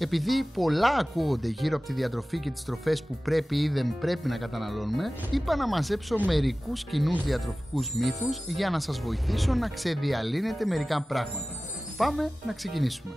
Επειδή πολλά ακούγονται γύρω από τη διατροφή και τις τροφές που πρέπει ή δεν πρέπει να καταναλώνουμε, είπα να μαζέψω μερικούς κοινούς διατροφικούς μύθους για να σας βοηθήσω να ξεδιαλύνετε μερικά πράγματα. Πάμε να ξεκινήσουμε.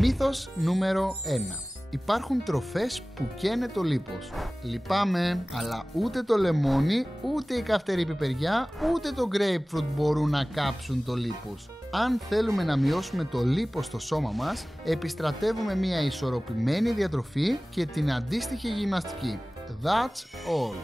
Μύθος νούμερο 1. Υπάρχουν τροφές που καίνε το λίπος. Λυπάμαι, αλλά ούτε το λεμόνι, ούτε η καυτερή πιπεριά, ούτε το grapefruit μπορούν να κάψουν το λίπος. Αν θέλουμε να μειώσουμε το λίπος στο σώμα μας, επιστρατεύουμε μια ισορροπημένη διατροφή και την αντίστοιχη γυμναστική. That's all.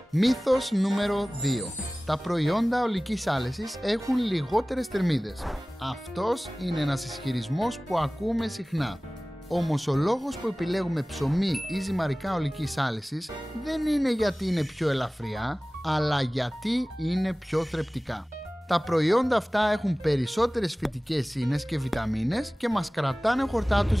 Μύθος νούμερο 2. Τα προϊόντα ολικής άλεσης έχουν λιγότερες θερμίδες. Αυτός είναι ένας ισχυρισμός που ακούμε συχνά. Όμως ο λόγος που επιλέγουμε ψωμί ή ζυμαρικά ολικής άλυσης δεν είναι γιατί είναι πιο ελαφριά, αλλά γιατί είναι πιο θρεπτικά. Τα προϊόντα αυτά έχουν περισσότερες φυτικές ίνες και βιταμίνες και μας κρατάνε χορτά τους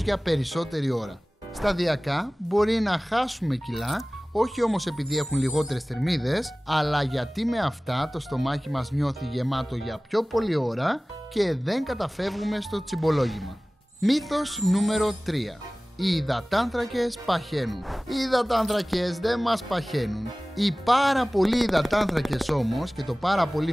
για περισσότερη ώρα. Σταδιακά μπορεί να χάσουμε κιλά, όχι όμως επειδή έχουν λιγότερες θερμίδες, αλλά γιατί με αυτά το στομάχι μας νιώθει γεμάτο για πιο πολλή ώρα και δεν καταφεύγουμε στο τσιμπολόγημα. Μύθος νούμερο 3. Οι υδατάνθρακες παχαίνουν. Οι υδατάνθρακες δεν μας παχαίνουν. Οι πάρα πολλοί υδατάνθρακες όμως και το πάρα πολύ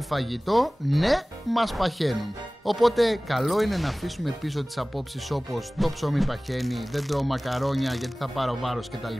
φαγητό, ναι, μας παχαίνουν. Οπότε καλό είναι να αφήσουμε πίσω τις απόψεις όπως το ψωμί παχαίνει, δεν τρώω μακαρόνια γιατί θα πάρω βάρος κτλ.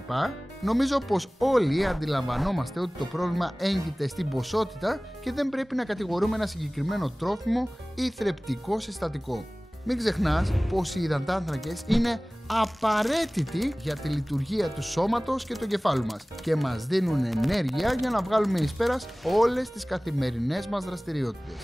Νομίζω πως όλοι αντιλαμβανόμαστε ότι το πρόβλημα έγκυται στην ποσότητα και δεν πρέπει να κατηγορούμε ένα συγκεκριμένο τρόφιμο ή θρεπτικό συστατικό. Μην ξεχνάς πως οι υδατάνθρακες είναι απαραίτητοι για τη λειτουργία του σώματος και του εγκεφάλου μας και μας δίνουν ενέργεια για να βγάλουμε εις πέρας όλες τις καθημερινές μας δραστηριότητες.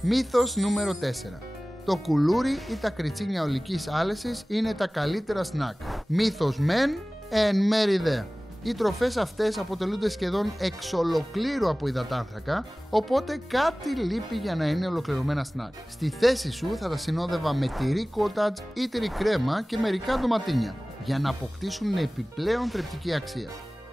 Μύθος νούμερο 4. Το κουλούρι ή τα κριτσίνια ολικής άλεσης είναι τα καλύτερα σνακ. Μύθος μεν, εν μέρη δε. Οι τροφές αυτές αποτελούνται σχεδόν εξ ολοκλήρου από υδατάνθρακα, οπότε κάτι λείπει για να είναι ολοκληρωμένα σνακ. Στη θέση σου θα τα συνόδευα με τυρί κότατζ ή τυρί κρέμα και μερικά ντοματίνια, για να αποκτήσουν επιπλέον θρεπτική αξία.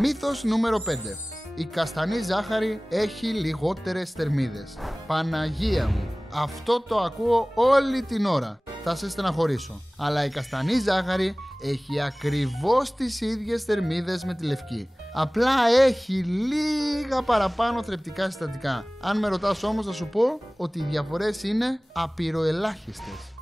Μύθος νούμερο 5. Η καστανή ζάχαρη έχει λιγότερες θερμίδες. Παναγία μου, αυτό το ακούω όλη την ώρα. Θα σε στεναχωρήσω. Αλλά η καστανή ζάχαρη έχει ακριβώς τις ίδιες θερμίδες με τη λευκή. Απλά έχει λίγα παραπάνω θρεπτικά συστατικά. Αν με ρωτάς όμως θα σου πω ότι οι διαφορές είναι απειροελάχιστες.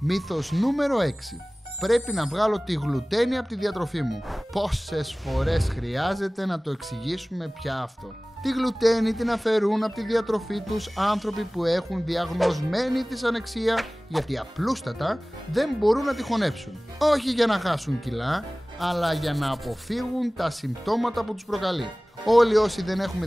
Μύθος νούμερο 6. Πρέπει να βγάλω τη γλουτένη από τη διατροφή μου. Πόσες φορές χρειάζεται να το εξηγήσουμε πια αυτό. Τη γλουτένη την αφαιρούν από τη διατροφή τους άνθρωποι που έχουν διαγνωσμένη της ανεξία γιατί απλούστατα δεν μπορούν να τη χωνέψουν. Όχι για να χάσουν κιλά, αλλά για να αποφύγουν τα συμπτώματα που τους προκαλεί. Όλοι όσοι δεν έχουμε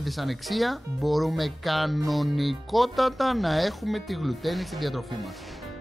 δυσανεξία μπορούμε κανονικότατα να έχουμε τη γλουτένη στη διατροφή μας.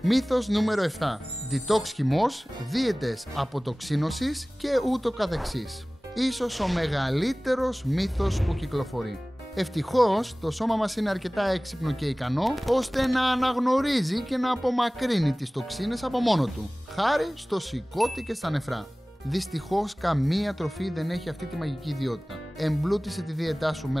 Μύθος νούμερο 7. Detox χυμός, δίαιτες αποτοξίνωσης και ούτω καθεξής ίσως ο μεγαλύτερος μύθος που κυκλοφορεί. Ευτυχώς το σώμα μας είναι αρκετά έξυπνο και ικανό ώστε να αναγνωρίζει και να απομακρύνει τις τοξίνες από μόνο του, χάρη στο σηκώτη και στα νεφρά. Δυστυχώς, καμία τροφή δεν έχει αυτή τη μαγική ιδιότητα. Εμπλούτισε τη δίαιτά σου με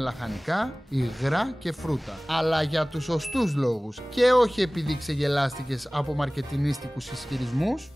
λαχανικά, υγρά και φρούτα. Αλλά για τους σωστούς λόγους και όχι επειδή ξεγελάστηκες από μαρκετινίστικους ισχυρισμούς.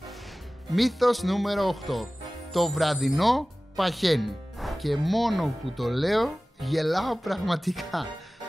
Μύθος νούμερο 8. Το βραδινό παχαίνει. Και μόνο που το λέω γελάω πραγματικά.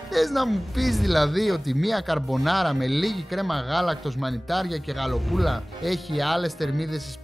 Θες να μου πεις δηλαδή ότι μία καρμπονάρα με λίγη κρέμα γάλακτος, μανιτάρια και γαλοπούλα έχει άλλες θερμίδες στις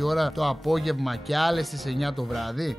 5.30 ώρα το απόγευμα και άλλες στις 9 το βράδυ;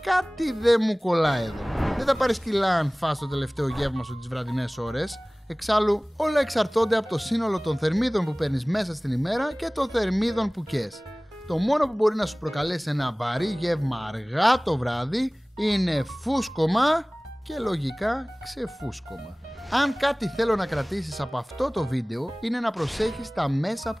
Κάτι δεν μου κολλάει εδώ. Δεν θα πάρεις κιλά αν φας το τελευταίο γεύμα σου τις βραδινές ώρες. Εξάλλου, όλα εξαρτώνται από το σύνολο των θερμίδων που παίρνεις μέσα στην ημέρα και των θερμίδων που κες. Το μόνο που μπορεί να σου προκαλέσει ένα βαρύ γεύμα αργά το βράδυ είναι φούσκωμα και λογικά ξεφούσκωμα. Αν κάτι θέλω να κρατήσεις από αυτό το βίντεο είναι να προσέχεις τα μέσα από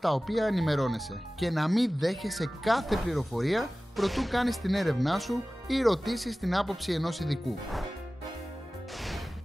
τα οποία ενημερώνεσαι και να μην δέχεσαι κάθε πληροφορία προτού κάνεις την έρευνά σου ή ρωτήσεις την άποψη ενός ειδικού.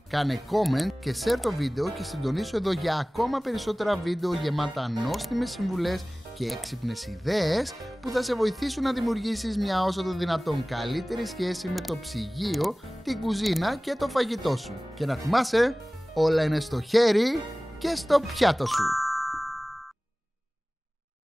Κάνε comment και share το βίντεο και συντονίσου εδώ για ακόμα περισσότερα βίντεο γεμάτα νόστιμες συμβουλές και έξυπνες ιδέες που θα σε βοηθήσουν να δημιουργήσεις μια όσο το δυνατόν καλύτερη σχέση με το ψυγείο, την κουζίνα και το φαγητό σου. Και να θυμάσαι, όλα είναι στο χέρι και στο πιάτο σου.